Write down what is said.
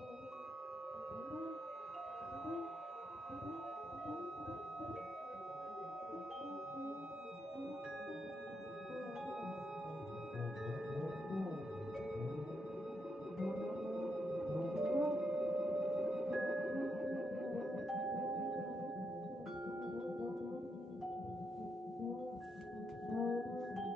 home.